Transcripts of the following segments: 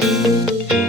Música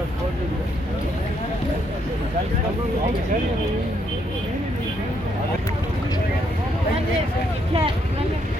mı düştü?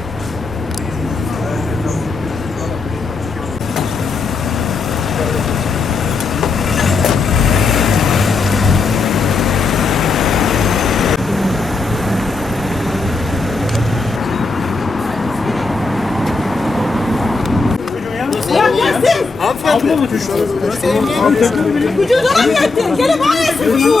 Vücudu ona mı yetti? Gelip bana yesin vücudu.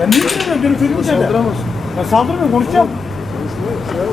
Ben niye giremiyorum? Benim çocuğum içeride. Saldıramazsın. Ben saldırmıyorum, konuşacağım.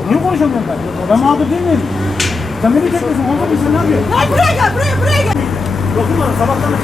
Niye konuşamıyorum ben? Ben mağdur değil miyim? Sen beni çekmiyorsun, konuşma sen ne yapıyorsun? Lan buraya gel, buraya, buraya gel. Dokunma, sabahtan da.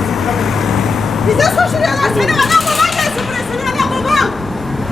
Bize suçluyorlar. Senin anan baban gelsin buraya. Senin anan baban.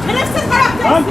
Şerefsiz Lan!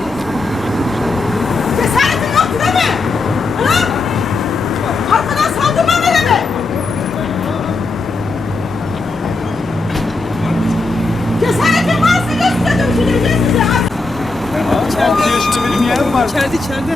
İçeride içeride.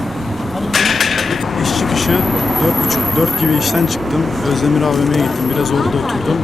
İş çıkışı 4.30-4 gibi işten çıktım. Özdemir AVM'ye gittim. Biraz orada oturdum.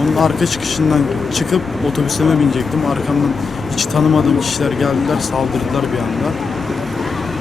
Onun arka çıkışından çıkıp otobüseme binecektim. Arkamdan hiç tanımadığım kişiler geldiler. Saldırdılar bir anda.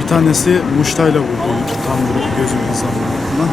Bir tanesi muştayla vurdu. Tam vurup gözümün hizasından.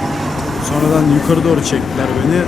Sonradan yukarı doğru çektiler beni.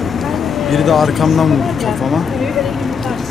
Biri de arkamdan vurdu kafama.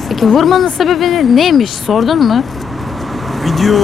Peki vurmanın sebebi neymiş sordun mu? Video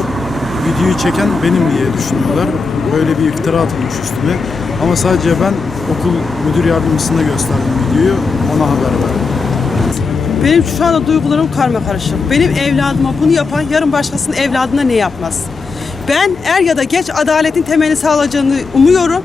videoyu çeken benim diye düşünüyorlar. Böyle bir iftira atılmış üstüme. Ama sadece ben okul müdür yardımcısına gösterdim videoyu. Ona haber verdim. Benim şu anda duygularım karma karışık. Benim evladıma bunu yapan yarın başkasının evladına ne yapmaz? Ben er ya da geç adaletin temelini sağlayacağını umuyorum.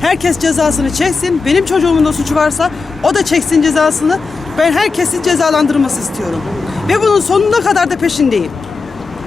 Herkes cezasını çeksin. Benim çocuğumun da suçu varsa o da çeksin cezasını. Ben herkesin cezalandırılması istiyorum. Ve bunun sonuna kadar da peşindeyim.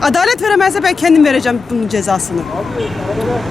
Adalet veremezse ben kendim vereceğim bunun cezasını.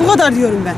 Bu kadar diyorum ben.